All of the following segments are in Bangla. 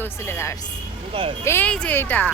তো সিলেদার্স এই যে এটা।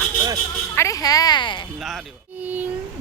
আরে হ্যাঁ। না রে বাবা।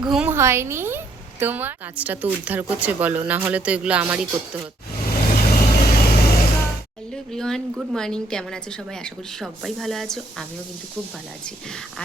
ঘুম হয়নি? তোমার? কাজটা তো উদ্ধার করছে বলো না হলে তো এগুলো আমারই করতে হতো। হ্যালো এভরিওয়ান গুড মর্নিং কেমন আছো সবাই? আশা করি সবাই ভালো আছো আমিও কিন্তু খুব ভালো আছি।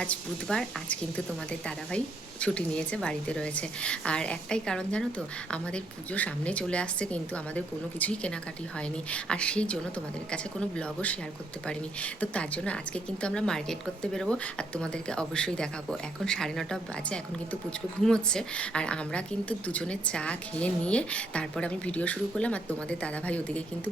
আজ বুধবার আজ কিন্তু তোমাদের দাদাভাই ছুটি নিয়েছে, বাড়িতে রয়েছে। আর একটাই কারণ জানো তো, আমাদের পুজো সামনে চলে আসছে কিন্তু আমাদের কোনো কিছুই কেনাকাটি হয়নি। আর সেই জন্য তোমাদের কাছে কোনো ব্লগও শেয়ার করতে পারিনি। তো তার জন্য আজকে কিন্তু আমরা মার্কেট করতে বেরোবো আর তোমাদেরকে অবশ্যই দেখাবো। এখন সাড়ে নটা বাজে, এখন কিন্তু পুচকু ঘুমোচ্ছে। আর আমরা কিন্তু দুজনে চা খেয়ে নিয়ে তারপর আমি ভিডিও শুরু করলাম আর তোমাদের দাদাভাই ওদিকে কিন্তু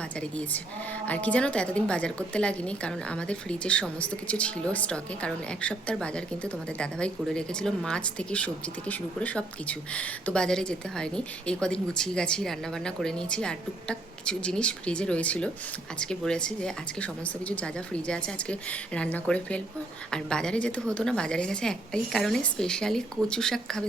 বাজারে গিয়েছে। আর কি জানো তো, এতদিন বাজার করতে লাগেনি কারণ আমাদের ফ্রিজের সমস্ত কিছু ছিল স্টকে কারণ এক সপ্তাহের বাজার কিন্তু তোমাদের দাদাভাই করে রেখেছিল মাছ থেকে সবজি থেকে শুরু করে সব কিছু তো বাজারে যেতে হয়নি। এই কদিন গুছিয়ে গাছি রান্নাবান্না করে নিয়েছি আর টুকটাক কিছু জিনিস ফ্রিজে রয়েছিল। আজকে বলেছি যে আজকে সমস্ত কিছু যা যা ফ্রিজে আছে আজকে রান্না করে ফেলব। আর বাজারে যেতে হতো না বাজারে গেছে একটাই কারণে স্পেশালি কচু শাক খাবে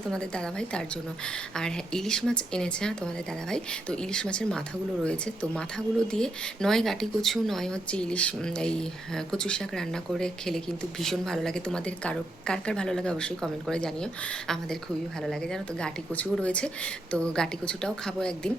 তোমাদের দাদাভাই তার জন্য। আর হ্যাঁ ইলিশ মাছ এনেছে হ্যাঁ তোমাদের দাদাভাই? তো ইলিশ মাছের মাথাগুলো রয়েছে। তো মাথাগুলো দিয়ে নয় গাটি কচু নয় হচ্ছে ইলিশ এই হ্যাঁ, কচু শাক রান্না করে খেলে কিন্তু ভীষণ ভালো লাগে। তোমাদের কারও কার কার ভালো লাগে অবশ্যই কমেন্ট করে জানিও। আমাদের খুবই ভালো লাগে, জানো তো? গাটি কচুও রয়েছে, তো গাটি কচুটাও খাব একদিন।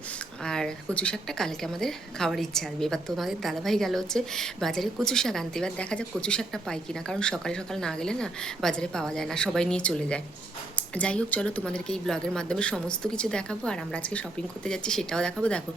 আর কচু শাকটা কালকে আমাদের খাওয়ার ইচ্ছা আসবে। এবার তোমাদের দাদাভাই গেলো হচ্ছে বাজারে কচু শাক আনতে। এবার দেখা যাক কচু শাকটা পাই কিনা, কারণ সকালে সকাল না গেলে না বাজারে পাওয়া যায় না, সবাই নিয়ে চলে যায়। যাই হোক, চলো তোমাদেরকে এই ব্লগের মাধ্যমে সমস্ত কিছু দেখাবো, আর আমরা আজকে শপিং করতে যাচ্ছি সেটাও দেখাবো। দেখো,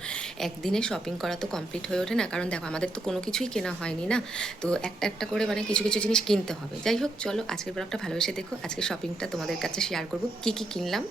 একদিনে শপিং করা তো কমপ্লিট হয়ে ওঠে না, কারণ দেখো, আমাদের তো কোনো কিছুই কেনা হয়নি না। তো একটা একটা করে মানে কিছু কিছু জিনিস কিনতে হবে। যাই হোক, চলো আজকের ব্লগটা ভালোবেসে দেখো। আজকে শপিংটা তোমাদের কাছে শেয়ার করব, কি কি কিনলাম।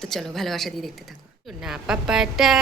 তো চলো, ভালোবাসা দিয়ে দেখতে থাকো। না, পাপাটা,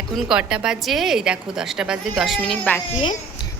এখন কটা বাজে? এই দেখো, দশটা বাজে দশ মিনিট বাকি।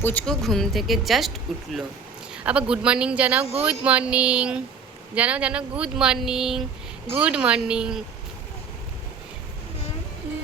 পুচকু ঘুম থেকে জাস্ট উঠল। আবার গুড মর্নিং জানাও গুড মর্নিং জানাও জানাও good morning good morning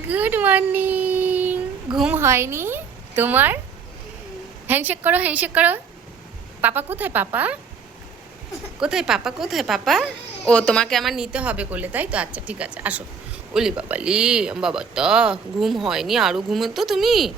good morning ঘুম হয়নি? তোমার? হ্যান্ডশেক করো হ্যান্ডশেক করো। পাপা কোথায় পাপা? কোথায় পাপা কোথায়, পাপা? ও, তোমাকে আমার নিতে হবে কোলে, তাই তো? আচ্ছা ঠিক আছে, আসো। ওলি বাবা লি বাবা, তো, ঘুম হয়নি, আরও ঘুমোতো তুমি।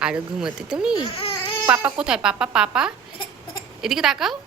আরও ঘুমোতে তুমি? পাপা কোথায়, পাপা পাপা? এদিকে তাকাও।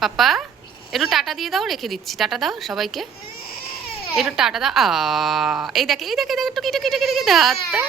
পাপা? একটু টাটা দিয়ে দাও, রেখে দিচ্ছি। টাটা দাও সবাইকে। একটু টাটা দাও। আ, এই দেখে এই দেখে দেখে টুকি টুকি টুকি টুকি ধরতে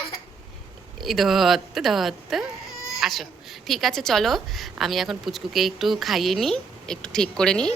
এই ধরতে ধরতে আসো। ঠিক আছে, চলো। আমি এখন পুচকুকে একটু খাইয়ে নিই, একটু ঠিক করে নিই।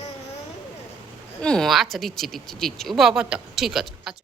ও আচ্ছা দিচ্ছি দিচ্ছি দিচ্ছি। বাবা, তা, ঠিক আছে। আচ্ছা।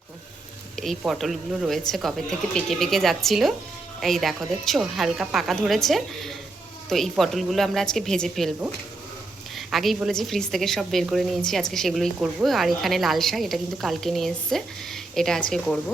এই পটলগুলো রয়েছে কবে থেকে পেকে পেকে যাচ্ছিল। এই দেখো, দেখছ? হালকা পাকা ধরেছে। তো এই পটলগুলো আমরা আজকে ভেজে ফেলব। আগেই বলেছি ফ্রিজ থেকে সব বের করে নিয়েছি, আজকে সেগুলোই করব। আর এখানে লাল শাক, এটা কিন্তু কালকে নিয়ে এসছে, এটা আজকে করব।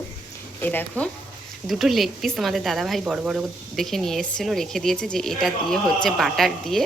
এ দেখো, দুটো লেগ পিস তোমাদের দাদাভাই বড় বড় দেখে নিয়ে এসেছিল, রেখে দিয়েছে যে এটা দিয়ে হচ্ছে বাটার দিয়ে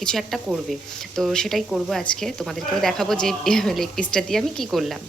কিছু একটা করবে। তো সেটাই করব আজকে, তোমাদেরকেও দেখাবো যে লেগ পিসটা দিয়ে আমি কি করলাম।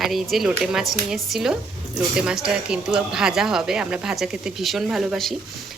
আর এই যে লোটে মাছ নিয়ে এসেছিল লোটে মাছটা কিন্তু ভাজা হবে। আমরা ভাজা খেতে ভীষণ ভালোবাসি।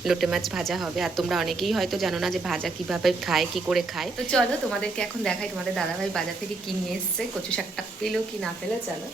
লোটে মাছ ভাজা হবে। আর তোমরা অনেকেই হয়তো জানো না যে ভাজা কীভাবে খায়, কি করে খায়। তো চলো তোমাদেরকে এখন দেখাই তোমাদের দাদাভাই বাজার থেকে কি নিয়ে এসছে, কচু শাকটা পেল কি না পেল, চলো।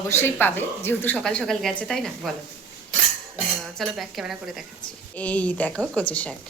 অবশ্যই পাবে, যেহেতু সকাল সকাল গেছে, তাই না? বলো। চলো ব্যাক ক্যামেরা করে দেখাচ্ছি। এই দেখো কচু শাক।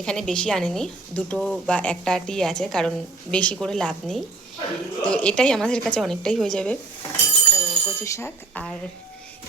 এখানে বেশি আনেনি, দুটো বা একটা আটি আছে, কারণ বেশি করে লাভ নেই। তো এটাই আমাদের কাছে অনেকটাই হয়ে যাবে। কচু শাক আর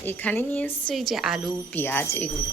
এখানে নিয়ে এসছে এই যে আলু পেঁয়াজ এগুলো।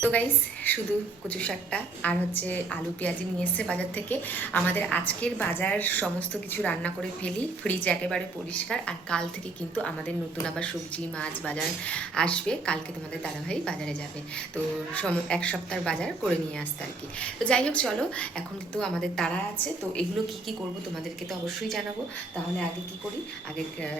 তো গাইস শুধু কচু শাকটা আর হচ্ছে আলু পেঁয়াজি নিয়ে এসছে বাজার থেকে। আমাদের আজকের বাজার সমস্ত কিছু রান্না করে ফেলি। ফ্রিজ একেবারে পরিষ্কার আর কাল থেকে কিন্তু আমাদের নতুন আবার সবজি, মাছ, বাজার আসবে। কালকে তোমাদের দাদাভাই বাজারে যাবে। তো সম, এক সপ্তাহের বাজার করে নিয়ে আসতে আর কি। তো যাই হোক, চলো, এখন তো আমাদের তারা আছে। তো এগুলো কি কি করব তোমাদেরকে তো অবশ্যই জানাব। তাহলে আগে কি করি? আগে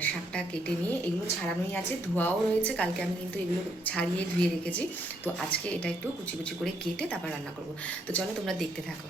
শাকটা কেটে নিয়ে এগুলো ছাড়ানোই আছে। ধোয়াও রয়েছে। কালকে আমি কিন্তু এগুলো ছাড়িয়ে ধুয়ে রেখেছি। তো আজকে এটা একটু কুচি কুচি করে কেটে তারপর রান্না করব। তো চলো তোমরা দেখতে থাকো।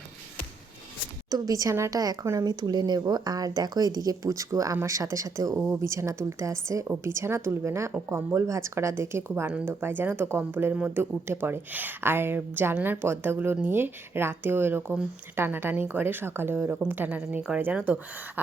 তো বিছানাটা এখন আমি তুলে নেব। আর দেখো এদিকে পুচকু আমার সাথে সাথে ও বিছানা তুলতে আসছে। ও বিছানা তুলবে না, ও কম্বল ভাঁজ করা দেখে খুব আনন্দ পায়, জানো তো? কম্বলের মধ্যে উঠে পড়ে। আর জানলার পর্দাগুলো নিয়ে রাতেও এরকম টানাটানি করে, সকালেও এরকম টানাটানি করে, জানো তো?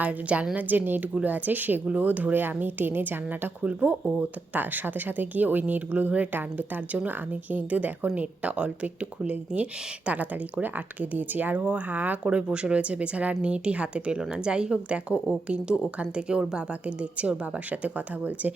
আর জানলার যে নেটগুলো আছে, সেগুলোও ধরে আমি টেনে জানলাটা খুলবো। ও তার সাথে সাথে গিয়ে ওই নেটগুলো ধরে টানবে। তার জন্য আমি কিন্তু দেখো নেটটা অল্প একটু খুলে নিয়ে তাড়াতাড়ি করে আটকে দিয়েছি। আর ও হা করে বসে রয়েছে, বেচারা আর নেটই হাতে পেল না। যাই হোক, দেখো, ও কিন্তু ওখান থেকে ওর বাবাকে দেখছে, ওর বাবার সাথে কথা বলছে।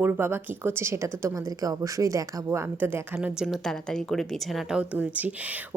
ওর বাবা কি করছে সেটা তো তোমাদেরকে অবশ্যই দেখাবো। আমি তো দেখানোর জন্য তাড়াতাড়ি করে বিছানাটাও তুলছি।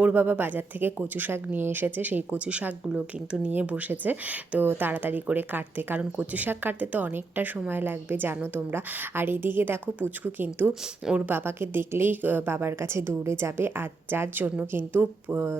ওর বাবা বাজার থেকে কচু শাক নিয়ে এসেছে, সেই কচু শাকগুলো কিন্তু নিয়ে বসেছে। তো তাড়াতাড়ি করে কাটতে, কারণ কচু শাক কাটতে তো অনেকটা সময় লাগবে, জানো তোমরা। আর এদিকে দেখো, পুচকু কিন্তু ওর বাবাকে দেখলেই বাবার কাছে দৌড়ে যাবে। আর যার জন্য কিন্তু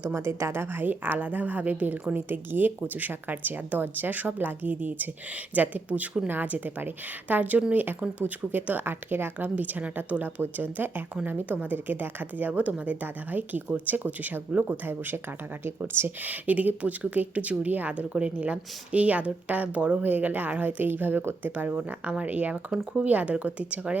তোমাদের দাদা ভাই আলাদাভাবে বেলকনিতে গিয়ে কচু শাক কাটছে আর দরজা সব লাগিয়ে দিয়েছে যাতে পুচকু না যেতে পারে। তার জন্যই এখন পুচকুকে তো আটকে রাখলাম, বিছানাটা তোলা পর্যন্ত। এখন আমি তোমাদেরকে দেখাতে যাব তোমাদের দাদা ভাই কী করছে, কচু শাকগুলো কোথায় বসে কাটাকাটি করছে। এদিকে পুচকুকে একটু জড়িয়ে আদর করে নিলাম। এই আদরটা বড় হয়ে গেলে আর হয়তো এইভাবে করতে পারব না। আমার এই এখন খুবই আদর করতে ইচ্ছা করে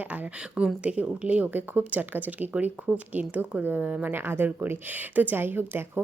আর ঘুম থেকে উঠলেই ওকে খুব চটকাচটকি করি, খুব কিন্তু মানে আদর করি। তো যাই হোক দেখো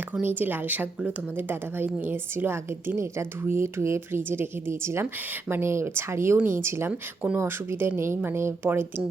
এখন এই যে লাল শাকগুলো তোমাদের দাদাভাই নিয়ে এসেছিল আগের দিন, এটা ধুয়ে টুয়ে ফ্রিজে রেখে দিয়েছিলাম। মানে ছাড়িয়েও নিয়েছিলাম, কোনো অসুবিধা নেই। মানে পরের দিন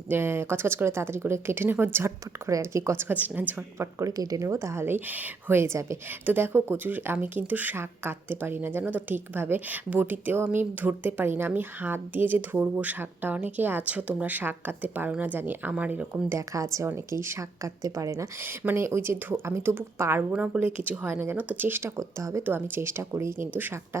কচকচ করে তাড়াতাড়ি করে কেটে নেব, ঝটপট করে আর কি, কচকচ না, ঝটপট করে কেটে নেব, তাহলেই হয়ে যাবে। তো দেখো কচু আমি কিন্তু শাক কাটতে পারি না, জানো তো ঠিকভাবে। বটিতেও আমি ধরতে পারি না। আমি হাত দিয়ে যে ধরবো শাকটা, অনেকে আছো, তোমরা শাক কাটতে পারো না, জানি। আমার এরকম দেখা আছে, অনেকেই শাক কাটতে পারে না। মানে ওই যে আমি তবু পারব না বলে কিছু হয় না জানো? তো চেষ্টা করতে হবে। তো আমি চেষ্টা করেই কিন্তু শাকটা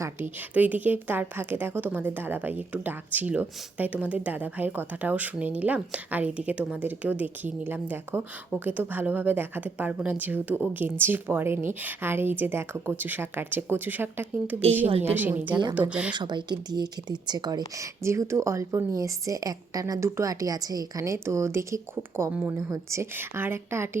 কাটি। তো এইদিকে তার ফাঁকে দেখো তোমাদের দাদাভাই একটু ডাকছিল। তাই তোমাদের দাদা ভাইয়ের কথাটাও শুনে নিলাম। আর এদিকে তোমাদেরকেও দেখিয়ে নিলাম। দেখো ওকে তো ভালোভাবে দেখাতে পারব না। যেহেতু ও গেঞ্জি পরেনি। আর এই যে দেখো কচু শাক কাটছে। কচু শাকটা কিন্তু বেশি নিয়ে আসেনি জানো তো? যেন সবাইকে দিয়ে খেতে ইচ্ছে করে। যেহেতু অল্প নিয়ে এসছে একটা না দুটো আটি আছে এখানে। তো দেখে খুব কম মনে হচ্ছে। আর একটা আটি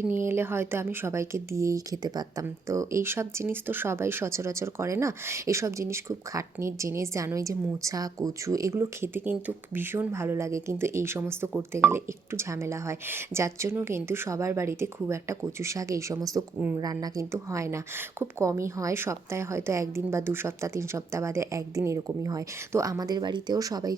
নিয়ে এলে হয়তো আমি সবাইকে দিয়েই খেতে পারতাম। তো এই সব জিনিস তো সবাই সচরাচর করে না। এসব জিনিস খুব খাটনির জিনিস, জানোই যে মোচা, কচু, এগুলো খেতে কিন্তু ভীষণ ভালো লাগে। কিন্তু এই সমস্ত করতে গেলে একটু ঝামেলা হয়। যার জন্য কিন্তু সবার বাড়িতে খুব একটা কচু শাক, এই সমস্ত রান্না কিন্তু হয় না। খুব কমই হয়। সপ্তাহে হয়তো একদিন বা দু সপ্তাহ, তিন সপ্তাহ বাদে একদিন এরকমই হয়। তো আমাদের বাড়িতেও সবাই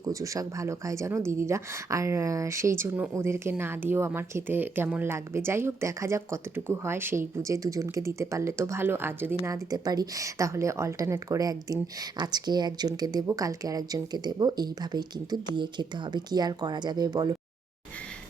কচু শাক ভালো খায়, জানো দিদিরা। আর সেই জন্য ওদেরকে না দিয়েও আমার খেতে কেমন লাগবে? যাই হোক, দেখা যাক কতটুকু হয়, সেই বুঝে দুজনকে দিতে পারলে তো ভালো, আর যদি না দিতে পারি, তাহলে অল্টারনেট করে একদিন আজকে একজনকে দেব, কালকে আর একজনকে দেবো, এইভাবেই কিন্তু দিয়ে খেতে হবে। কি আর করা যাবে বলো?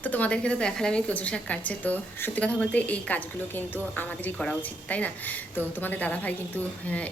তো তোমাদেরকে তো দেখালাম আমি কচু শাক কাটছে, তো সত্যি কথা বলতে এই কাজগুলো কিন্তু আমাদেরই করা উচিত, তাই না? তো তোমাদের দাদাভাই কিন্তু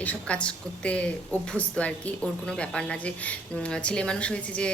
এইসব কাজ করতে অভ্যস্ত আর কি। ওর কোনো ব্যাপার না যে ছেলে মানুষ হয়েছে যে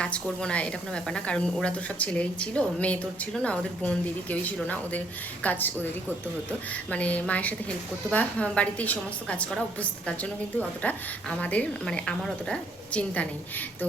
কাজ করব না, এটা কোনো ব্যাপার না। কারণ ওরা তো সব ছেলেই ছিল, মেয়ে তোর ছিল না, ওদের বোন, দিদি কেউই ছিল না, ওদের কাজ ওদেরই করতে হতো। মানে মায়ের সাথে হেল্প করতো বা বাড়িতে এই সমস্ত কাজ করা অভ্যস্ত, তার জন্য কিন্তু অতটা আমাদের মানে আমার অতটা চিন্তা নেই। তো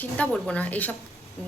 চিন্তা বলব না, এইসব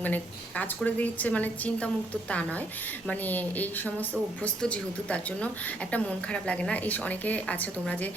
মানে কাজ করে দিচ্ছে মানে চিন্তামুক্ত তা নয়। মানে এই সমস্ত অভ্যস্ত যেহেতু, তার জন্য একটা মন খারাপ লাগে না। এই অনেকে আছে তোমরা যে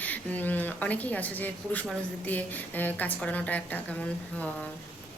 অনেকেই আছে যে পুরুষ মানুষদের দিয়ে কাজ করানোটা একটা কেমন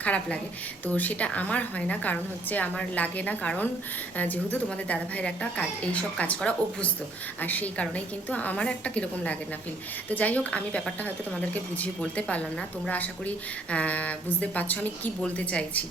খারাপ লাগে। তো সেটা আমার হয় না, কারণ হচ্ছে আমার লাগে না, কারণ যেহেতু তোমাদের দাদা ভাইয়ের একটা কাজ এইসব কাজ করা অভ্যস্ত। আর সেই কারণেই কিন্তু আমার একটা কীরকম লাগে না ফিল তো যাই হোক, আমি ব্যাপারটা হয়তো তোমাদেরকে বুঝিয়ে বলতে পারলাম না। তোমরা আশা করি বুঝতে পারছ আমি কি বলতে চাইছি।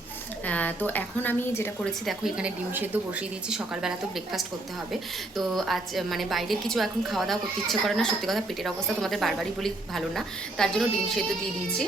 তো এখন আমি যেটা করেছি, দেখো এখানে ডিম সেদ্ধ বসিয়ে দিয়েছি, সকালবেলা তো ব্রেকফাস্ট করতে হবে। তো আজ মানে বাইরের কিছু এখন খাওয়া দাওয়া করতে ইচ্ছে করে না, সত্যি কথা পেটের অবস্থা তোমাদের বারবারই বলি ভালো না। তার জন্য ডিম সেদ্ধ দিয়ে দিয়েছি।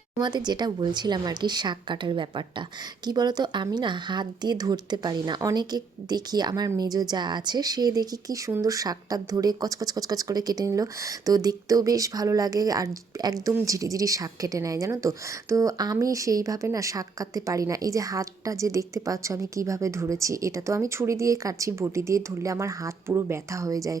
তোমাদের যেটা বলছিলাম আর কি শাক কাটার ব্যাপারটা, কি বলতো? আমি না হাত দিয়ে ধরতে পারি না। অনেকে দেখি আমার মেজো যা আছে, সে দেখি কি সুন্দর শাকটা ধরে কচকচ কচকচ করে কেটে নিল। তো দেখতেও বেশ ভালো লাগে আর একদম ঝিরিঝিরি শাক কেটে নেয়, জানো তো? তো আমি সেইভাবে না শাক কাটতে পারি না। এই যে হাতটা যে দেখতে পাচ্ছ আমি কীভাবে ধরেছি, এটা তো আমি ছুরি দিয়ে কাটছি, বটি দিয়ে ধরলে আমার হাত পুরো ব্যথা হয়ে যায়।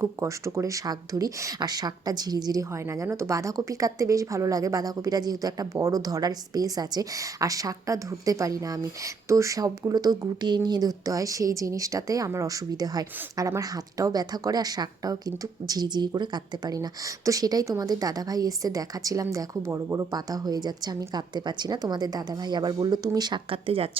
খুব কষ্ট করে শাক ধরি আর শাকটা ঝিরিঝিরি হয় না, জানো তো? বাঁধাকপি কাটতে বেশ ভালো লাগে। বাঁধাকপিটা যেহেতু একটা বড় বড় ধরার স্পেস আছে, আর শাকটা ধরতে পারি না আমি। তো সবগুলো তো গুটিয়ে নিয়ে ধরতে হয়, সেই জিনিসটাতে আমার অসুবিধে হয়। আর আমার হাতটাও ব্যথা করে, আর শাকটাও কিন্তু ঝিরিঝিরি করে কাটতে পারি না। তো সেটাই তোমাদের দাদাভাই এসছে, দেখাচ্ছিলাম, দেখো বড় বড় পাতা হয়ে যাচ্ছে, আমি কাটতে পারছি না। তোমাদের দাদাভাই আবার বলল, তুমি শাক কাটতে যাচ্ছ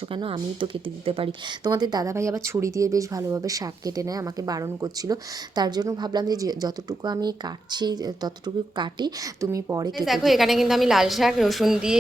কেন? আমিই তো কেটে দিতে পারি। তোমাদের দাদাভাই আবার ছুরি দিয়ে বেশ ভালোভাবে শাক কেটে নেয়, আমাকে বারণ করছিল। তার জন্য ভাবলাম যে, যতটুকু আমি কাটছি ততটুকু কাটি, তুমি পরে দেখো, এখানে কিন্তু আমি লাল শাক, রসুন দিয়ে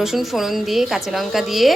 রসুন ফোড়ন দিয়ে কাঁচা লঙ্কা দিয়ে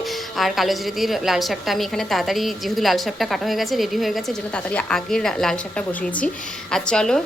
আর কালো জিরে দিয়ে লাল শাকটা আমি এখানে তাড়াতাড়ি যেহেতু লাল শাকটা কাটা হয়ে গেছে রেডি হয়ে গেছে যেন তাড়াতাড়ি আগে লাল শাকটা বসিয়েছি। আর চলো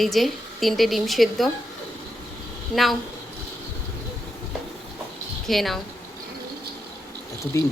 এই যে তিনটে ডিম সেদ্ধ। নাও। খেয়ে নাও। এতদিন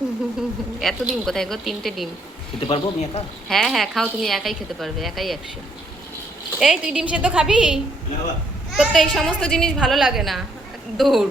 এত ডিম কোথায় গো? তিনটে ডিম। খেতে পারব আমি একা? হ্যাঁ হ্যাঁ খাও তুমি একাই খেতে পারবে একাই একশো। এই তুই ডিম সেদ্ধ খাবি? তোর তো এই সমস্ত জিনিস ভালো লাগে না। দৌড়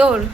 দৌড়।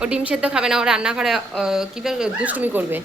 ও ডিম সেদ্ধ খাবে না ও রান্নাঘরে আহ, কি বলে দুষ্টুমি করবে।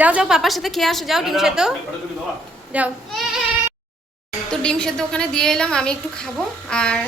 যাও যাও পাপার সাথে খেয়ে আসো যাও ডিম সেদ্ধ। যাও। তো ডিম সেদ্ধ ওখানে দিয়ে এলাম আমি একটু খাব আর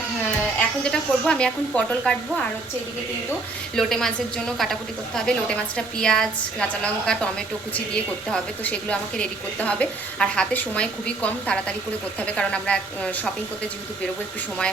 এখন যেটা করব আমি এখন পটল কাটবো আর হচ্ছে এদিকে কিন্তু লোটে মাছের জন্য কাটাকুটি করতে হবে। লোটে মাছটা পেঁয়াজ কাঁচা লঙ্কা টমেটো কুচি দিয়ে করতে হবে তো সেগুলো আমাকে রেডি করতে হবে। আর হাতে সময় খুবই কম তাড়াতাড়ি করে করতে হবে কারণ আমরা শপিং করতে যেহেতু বেরোবো একটু সময়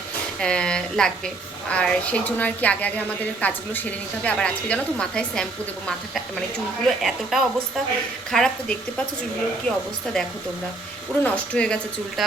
লাগবে। আর সেই জন্য আর কি আগে আগে আমাদের কাজগুলো সেরে নিতে হবে। আবার আজকে জানো তো মাথায় শ্যাম্পু দেবো, মাথাটা মানে চুলগুলো এতটা অবস্থা খারাপ তো দেখতে পাচ্ছ চুলগুলোর কী অবস্থা দেখো তোমরা। পুরো নষ্ট হয়ে গেছে চুলটা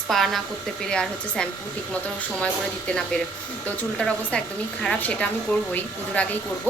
স্পা না করতে পেরে আর হচ্ছে শ্যাম্পু ঠিক মতো সময় করে দিতে না পেরে। তো চুলটার অবস্থা একদমই খারাপ, সেটা আমি করবোই, পুজোর আগেই করব।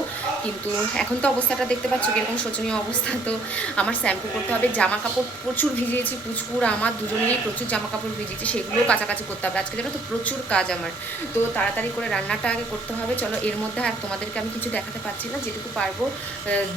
কিন্তু এখন তো অবস্থাটা দেখতে পাচ্ছ কীরকম শোচনীয় অবস্থা। তো আমার শ্যাম্পু করতে হবে জামা কাপড় প্রচুর ভিজিয়েছি, পুচকুর, আমার দুজনেরই প্রচুর জামা কাপড় ভিজিয়েছি, সেগুলোও কাছাকাছি করতে হবে। আজকে জানো তো প্রচুর কাজ আমার। তো তাড়াতাড়ি করে রান্নাটা আগে করতে হবে। চলো, এর মধ্যে আর তোমাদেরকে আমি কিছু দেখাতে পারছি না। যেটুকু পারব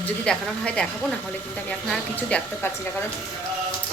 যদি দেখানোর হয় দেখাবো, না হলে কিন্তু আমি এখন আর কিছু দেখতে পাচ্ছি না। কারণ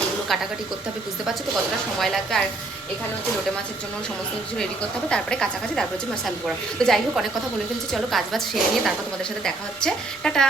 এগুলো কাটাকাটি করতে হবে, বুঝতে পারছ তো? কতটা সময় লাগবে? আর এখানে হচ্ছে লোটে মাছের জন্য সমস্ত কিছু রেডি করতে হবে। তারপরে কাছাকাছি তারপরে হচ্ছে মাসাল করা তো যাই হোক, অনেক কথা বলে ফেলছি। চলো কাজ বাজ সেরে নিয়ে তারপর তোমাদের সাথে দেখা হচ্ছে। টাটা!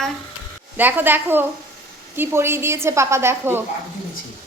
দেখো দেখো, কি পরিয়ে দিয়েছে পাপা, দেখো।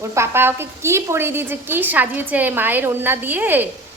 ওর পাপা ওকে কি পরিয়ে দিয়েছে, কি সাজিয়েছে মায়ের ওড়না দিয়ে?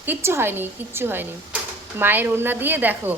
কিচ্ছু হয়নি কিচ্ছু হয়নি। মায়ের ওড়না দিয়ে দেখো।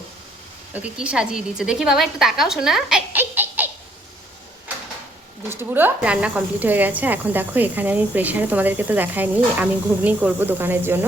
ওকে কি সাজিয়ে দিয়েছে? দেখি বাবা, একটু তাকাও শোনা এই এই এই এই দুষ্টু বুড়ো। রান্না কমপ্লিট হয়ে গেছে। এখন দেখো, এখানে আমি প্রেশারে তোমাদেরকে তো দেখাইনি আমি ঘুগনি করব দোকানের জন্য।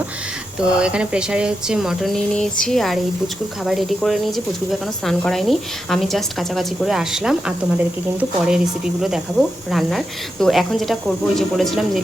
তো এখানে প্রেশারে হচ্ছে মটন নিয়ে নিয়েছি আর এই পুচকুর খাবার রেডি করে নিয়েছি। পুচকুকে এখনও স্নান করাইনি। আমি জাস্ট কাছাকাছি করে আসলাম আর তোমাদেরকে কিন্তু পরে রেসিপিগুলো দেখাবো রান্নার। তো এখন যেটা করব, ওই যে বলেছিলাম যে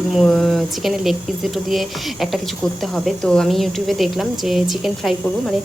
চিকেনের লেগ পিস দুটো দিয়ে একটা কিছু করতে হবে। তো আমি ইউটিউবে দেখলাম যে চিকেন ফ্রাই করব। মানে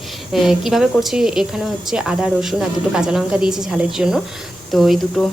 কীভাবে করছি? এখানে হচ্ছে আদা, রসুন আর দুটো কাঁচা লঙ্কা দিয়েছি ঝালের জন্য। তো এই দুটো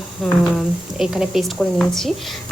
এখানে পেস্ট করে নিয়েছি।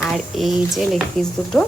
আর এই যে লেগ পিস দুটো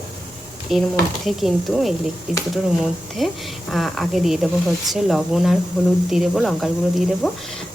এর মধ্যে কিন্তু এই লেগ পিস দুটোর মধ্যে আগে দিয়ে দেবো হচ্ছে লবণ আর হলুদ দিয়ে দেবো লঙ্কার গুঁড়ো দিয়ে দেবো।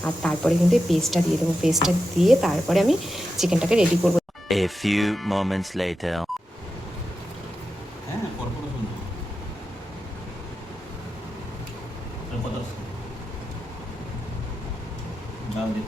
আর তারপরে কিন্তু এই পেস্টটা দিয়ে দেবো। পেস্টটা দিয়ে তারপরে আমি চিকেনটাকে রেডি করব। A few moments later. হ্যাঁ হবে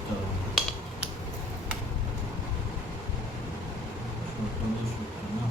সত্তর তো সত্তর না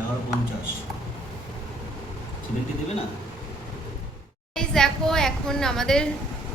এগারো পঞ্চাশ ছেলেটি দেবে না Guys, দেখো এখন আমাদের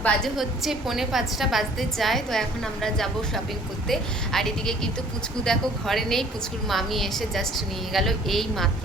বাজে হচ্ছে, পৌনে পাঁচটা বাজতে চায় তো এখন আমরা যাব শপিং করতে। আর এদিকে কিন্তু পুচকু দেখো, ঘরে নেই, পুচকুর মামি এসে জাস্ট নিয়ে গেল এই মাত্র।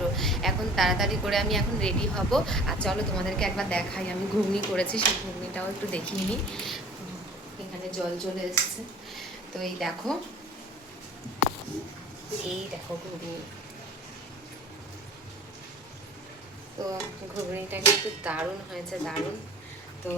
এখন তাড়াতাড়ি করে আমি এখন রেডি হব। আর চলো তোমাদেরকে একবার দেখাই, আমি ঘুগনি করেছি, সেই ঘুগনিটাও একটু দেখিয়ে নিই। এখানে জল চলে এসছে। তো এই দেখো এই দেখো ঘুগনি। তো ঘুগনিটা কিন্তু দারুণ হয়েছে, দারুণ। তো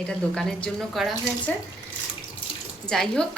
এটা দোকানের জন্য করা হয়েছে। যাই হোক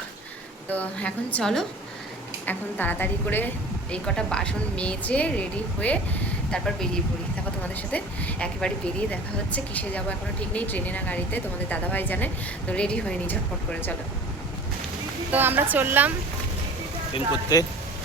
তো এখন চলো এখন তাড়াতাড়ি করে এই কটা বাসন মেজে রেডি হয়ে তারপর বেরিয়ে পড়ি। তারপর তোমাদের সাথে একেবারে বেরিয়ে দেখা হচ্ছে কিসে যাব এখনও ঠিক নেই ট্রেনে না গাড়িতে তোমাদের দাদাভাই জানে। তো রেডি হয়ে নি ঝটপট করে চলো। তো আমরা চললাম। প্রেম করতে?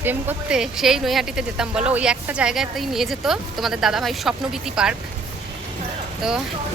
প্রেম করতে সেই নৈহাটিতে যেতাম বলো ওই একটা জায়গাতেই নিয়ে যেত তোমাদের দাদাভাই স্বপ্নবীতি পার্ক। তো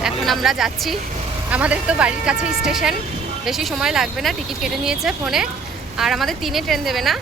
এখন আমরা যাচ্ছি। আমাদের তো বাড়ির কাছে স্টেশন। বেশি সময় লাগবে না, টিকিট কেটে নিয়েছে ফোনে। আর আমাদের তিনে ট্রেন দেবে না।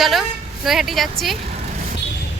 চলো, নৈহাটি যাচ্ছি।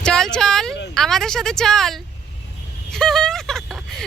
চল চল, আমাদের সাথে চল।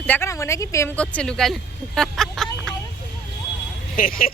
দেখো না, মনে কি প্রেম করছে লুকাল।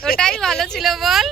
ওটাই ভালো ছিল, বল।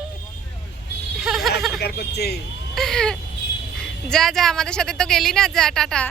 যা যা, আমাদের সাথে তো গেলি না, যা, টাটা।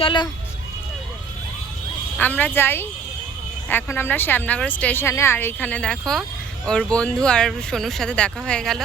চলো। আমরা যাই এখন আমরা শ্যামনগর স্টেশনে আর এইখানে দেখো ওর বন্ধু আর সোনুর সাথে দেখা হয়ে গেল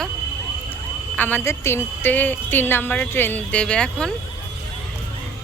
আমাদের তিনটে তিন নম্বরে ট্রেন দেবে এখন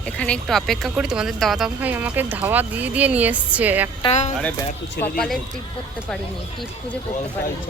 এখানে একটু অপেক্ষা করি তোমাদের দাদা ভাই আমাকে ধাওয়া দিয়ে দিয়ে নিয়ে এসছে একটা আরে ব্যাগ তো ছেড়ে কপালে টিপ করতে পারিনি টিপ খুঁজে করতে পারিনি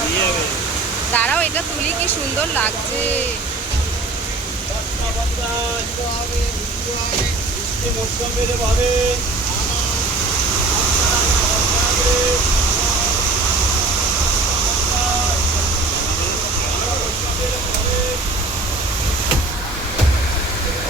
সুন্দর দাঁড়াও এটা তুলি কি সুন্দর লাগছে।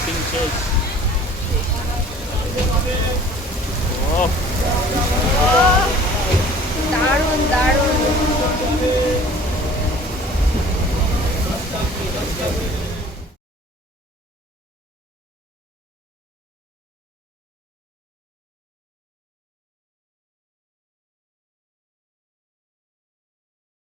দারুণ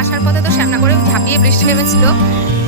আসার পথে তো শ্যামনা করে ঝাঁপিয়ে বৃষ্টি নেমেছিল।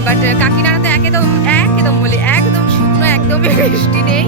বাট কাকিনাড়াতে একদম একদম বলি একদম শুকনো একদমই বৃষ্টি নেই।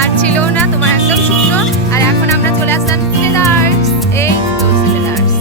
আর ছিল না তোমার একদম শুকনো। আর এখন আমরা চলে আসলাম সিলেদার্স এই তো সিলেদার্স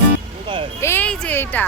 এই যে এটা।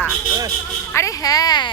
আরে হ্যাঁ।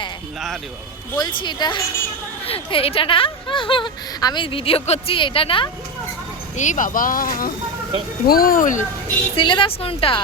বলছি এটা এটা না? আমি ভিডিও করছি এটা না? এই বাবা। ভুল। সিলেদাস কোনটা?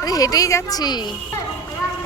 আরে হেঁটেই যাচ্ছি।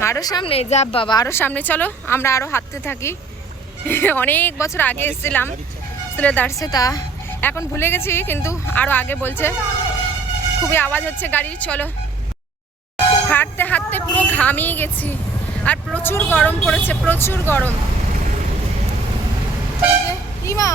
আরও সামনে, যা বাবা, আরও সামনে, চলো, আমরা আরও হাঁটতে থাকি। অনেক বছর আগে এসেছিলাম সিলেদার্সে তা। এখন ভুলে গেছি, কিন্তু আরও আগে বলছে। খুবই আওয়াজ হচ্ছে গাড়ির, চলো। হাঁটতে হাঁটতে পুরো ঘামিয়ে গেছি, আর প্রচুর গরম পড়েছে, প্রচুর গরম। ইমা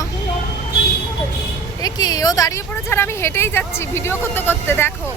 এ কি, ও দাঁড়িয়ে পড়েছে আর আমি হেঁটেই যাচ্ছি, ভিডিও করতে করতে, দেখো।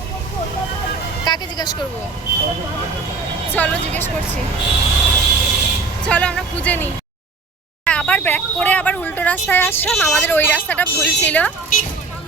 কাকে জিজ্ঞেস করব? চলো, জিজ্ঞেস করছি। চলো, আমরা খুঁজে নিই। আবার ব্যাক করে আবার উল্টো রাস্তায় আসলাম, আমাদের ওই রাস্তাটা ভুল ছিল।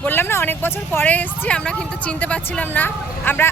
বললাম না, অনেক বছর পরে এসেছি, আমরা কিন্তু চিনতে পারছিলাম না। আমরা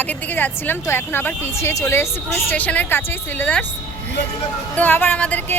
আগের দিকে যাচ্ছিলাম, তো এখন আবার পিছিয়ে চলে এসেছি, পুরো স্টেশনের কাছেই সিলেদার্স। তো আবার আমাদেরকে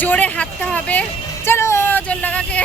জোরে হাঁটতে হবে। চলো জোর লাগাকে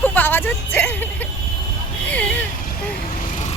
খুব আওয়াজ হচ্ছে।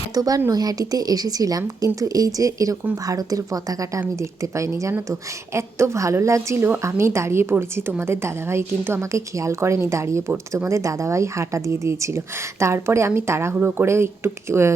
এতবার নৈহাটিতে এসেছিলাম, কিন্তু এই যে এরকম ভারতের পতাকাটা আমি দেখতে পাইনি, জানো তো? এত ভালো লাগছিল। আমি দাঁড়িয়ে পড়েছি তোমাদের দাদাভাই কিন্তু আমাকে খেয়াল করেনি, দাঁড়িয়ে পড়তে। তোমাদের দাদাভাই হাঁটা দিয়ে দিয়েছিল। তারপরে আমি তাড়াহুড়ো করে একটু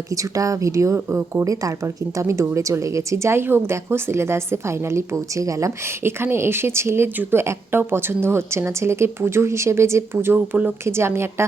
কিছুটা ভিডিও করে তারপর কিন্তু আমি দৌড়ে চলে গেছি। যাই হোক, দেখো সিলেদাসে ফাইনালি পৌঁছে গেলাম। এখানে এসে ছেলের জুতো একটাও পছন্দ হচ্ছে না। ছেলেকে পুজো হিসেবে যে, পুজো উপলক্ষে যে আমি একটা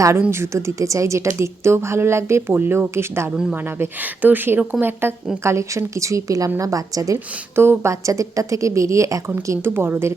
দারুণ জুতো দিতে চাই, যেটা দেখতেও ভালো লাগবে, পরলেও ওকে দারুণ মানাবে। তো সেরকম একটা কালেকশন কিছুই পেলাম না বাচ্চাদের। তো বাচ্চাদেরটা থেকে বেরিয়ে এখন কিন্তু বড়দের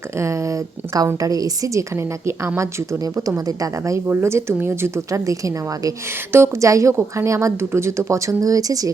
কাউন্টারে এসেছি, যেখানে নাকি আমার জুতো নেব। তোমাদের দাদাভাই বলল যে, তুমিও জুতোটা দেখে নাও আগে। তো যাই হোক, ওখানে আমার দুটো জুতো পছন্দ হয়েছে, যে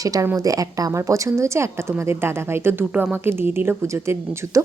সেটার মধ্যে একটা আমার পছন্দ হয়েছে, একটা তোমাদের দাদাভাই। তো দুটো আমাকে দিয়ে দিল পুজোতে জুতো।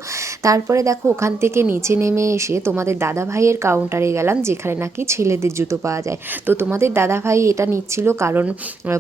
তারপরে দেখো, ওখান থেকে নিচে নেমে এসে তোমাদের দাদাভাইয়ের কাউন্টারে গেলাম, যেখানে নাকি ছেলেদের জুতো পাওয়া যায়। তো তোমাদের দাদাভাই এটা নিচ্ছিল কারণ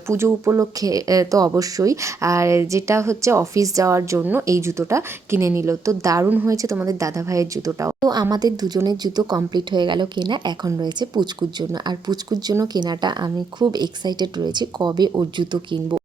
পুজো উপলক্ষে তো অবশ্যই। আর যেটা হচ্ছে অফিস যাওয়ার জন্য এই জুতোটা কিনে নিল। তো দারুণ হয়েছে তোমাদের দাদা ভাইয়ের জুতোটাও। তো আমাদের দুজনের জুতো কমপ্লিট হয়ে গেল কেনা এখন রয়েছে পুচকুর জন্য। আর পুচকুর জন্য কেনাটা আমি খুব এক্সাইটেড রয়েছি কবে ওর জুতো কিনবো।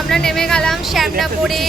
আমরা নেমে গেলাম শ্যামলা পরে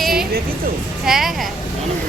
হ্যাঁ হ্যাঁ।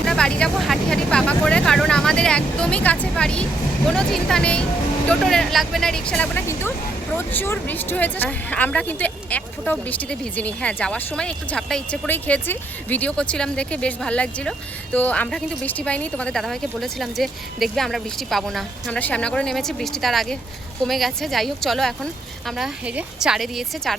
আমরা বাড়ি যাব হাঁটি হাঁটি পাপা করে কারণ আমাদের একদমই কাছে বাড়ি কোনো চিন্তা নেই। টোটো লাগবে না রিক্সা লাগবে না কিন্তু প্রচুর বৃষ্টি হয়েছে। আমরা কিন্তু এক ফোঁটাও বৃষ্টিতে ভিজিনি। হ্যাঁ যাওয়ার সময় একটু ঝাপটা ইচ্ছে করেই খেয়েছি। ভিডিও করছিলাম দেখে বেশ ভালো লাগছিল। তো আমরা কিন্তু বৃষ্টি পাইনি। তোমাদের দাদাভাইকে বলেছিলাম যে দেখবে আমরা বৃষ্টি পাবো না। আমরা শ্যামনগরে নেমেছি বৃষ্টি তার আগে কমে গেছে। যাই হোক চলো এখন আমরা এই যে চারে দিয়েছে চার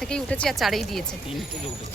থেকেই উঠেছি আর চারেই দিয়েছে।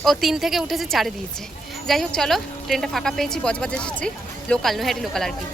ও তিন থেকে উঠেছে চারে দিয়েছে। যাই হোক চলো ট্রেনটা ফাঁকা পেয়েছি বজবাজ এসেছি লোকাল নৈহাটি লোকাল আর কি।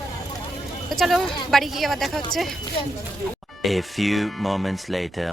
তো চলো বাড়ি গিয়ে আবার দেখা হচ্ছে। A few moments later.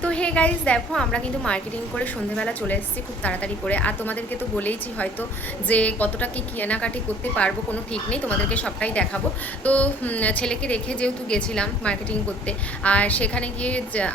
তো হে গাইজ দেখো, আমরা কিন্তু মার্কেটিং করে সন্ধেবেলা চলে এসেছি খুব তাড়াতাড়ি করে। আর তোমাদেরকে তো বলেইছি হয়তো যে কতটা কি কেনাকাটি করতে পারব, কোনো ঠিক নেই, তোমাদেরকে সবটাই দেখাবো। তো ছেলেকে রেখে যেহেতু গেছিলাম মার্কেটিং করতে, আর সেখানে গিয়ে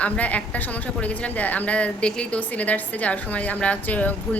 আমরা একটা সমস্যা পড়ে গেছিলাম আমরা দেখলেই তো সিলেদার্সে যাওয়ার সময় আমরা হচ্ছে ভুল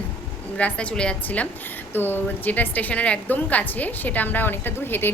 রাস্তায় চলে যাচ্ছিলাম। তো যেটা স্টেশনের একদম কাছে, সেটা আমরা অনেকটা দূর হেঁটে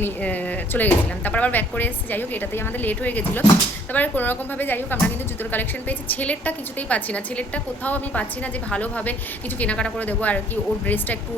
চলে গেছিলাম। তারপর আবার ব্যাক করে এসেছি। যাই হোক, এটাতেই আমাদের লেট হয়ে গেছিল। তারপরে কোনো রকমভাবে যাই হোক, আমরা কিন্তু জুতোর কালেকশন পেয়েছি। ছেলেরটা কিছুতেই পাচ্ছি না। ছেলেরটা কোথাও আমি পাচ্ছি না যে ভালোভাবে কিছু কেনাকাটা করে দেবো। আর কি, ওর ড্রেসটা একটু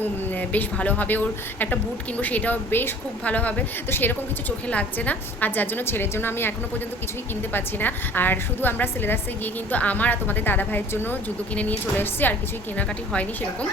বেশ ভালো হবে। ওর একটা বুট কিনবো, সেটাও বেশ খুব ভালো হবে। তো সেরকম কিছু চোখে লাগছে না। আর যার জন্য ছেলের জন্য আমি এখনও পর্যন্ত কিছুই কিনতে পারছি না। আর শুধু আমরা সিলেদার্সে গিয়ে কিন্তু আমার আর তোমাদের দাদা ভাইয়ের জন্য জুতো কিনে নিয়ে চলে এসেছি। আর কিছুই কেনাকাটি হয়নি সেরকম।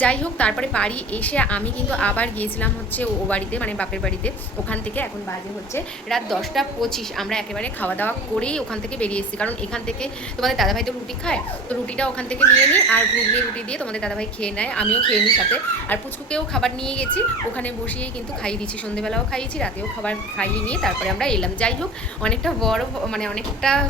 যাই হোক, তারপরে বাড়ি এসে আমি কিন্তু আবার গিয়েছিলাম হচ্ছে ও বাড়িতে মানে বাপের বাড়িতে। ওখান থেকে এখন বাজে হচ্ছে রাত দশটা পঁচিশ। আমরা একেবারে খাওয়া দাওয়া করেই ওখান থেকে বেরিয়ে এসেছি। কারণ এখান থেকে তোমাদের দাদাভাই তো রুটি খায়, তো রুটিটা ওখান থেকে নিয়ে নিই আর ঘুগনি, রুটি দিয়ে তোমাদের দাদাভাই খেয়ে নেয়, আমিও খেয়ে নিই সাথে। আর পুচকুকেও খাবার নিয়ে গেছি। ওখানে বসিয়ে কিন্তু খাইয়ে দিচ্ছি সন্ধেবেলাও খাইয়েছি, রাতেও খাবার খাইয়ে নিয়ে তারপরে আমরা এলাম। যাই হোক, অনেকটা বড় মানে অনেকটা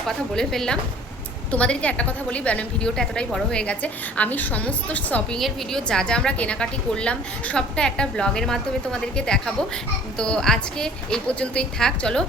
কথা বলে ফেললাম। তোমাদেরকে একটা কথা বলি মানে ভিডিওটা এতটাই বড় হয়ে গেছে। আমি সমস্ত শপিংয়ের ভিডিও যা যা আমরা কেনাকাটি করলাম, সবটা একটা ব্লগের মাধ্যমে তোমাদেরকে দেখাবো। তো আজকে এই পর্যন্তই থাক, চলো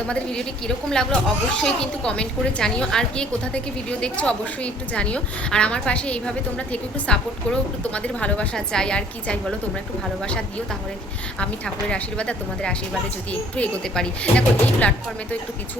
তোমাদের ভিডিওটি কীরকম লাগল অবশ্যই কিন্তু কমেন্ট করে জানিও। আর কে কোথা থেকে ভিডিও দেখছ অবশ্যই একটু জানিও। আর আমার পাশে এইভাবে তোমরা থেকে একটু সাপোর্ট করো, একটু তোমাদের ভালোবাসা চাই। আর কি চাই বলো, তোমরা একটু ভালোবাসা দিও, তাহলে আমি ঠাকুরের আশীর্বাদ আর তোমাদের আশীর্বাদে যদি একটু এগোতে পারি। দেখো, এই প্ল্যাটফর্মে তো একটু কিছু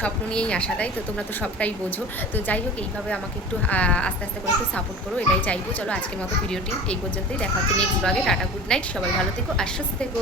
স্বপ্ন নিয়েই আসা দেয় তো? তোমরা তো সবটাই বোঝো। তো যাই হোক, এইভাবে আমাকে একটু আস্তে আস্তে করে একটু সাপোর্ট করো, এটাই চাইব। চলো আজকের মতো ভিডিওটি এই পর্যন্তই। দেখা হচ্ছে নেক্সট ব্লগে টাটা গুড নাইট সবাই ভালো থেকো আর সুস্থ থেকো।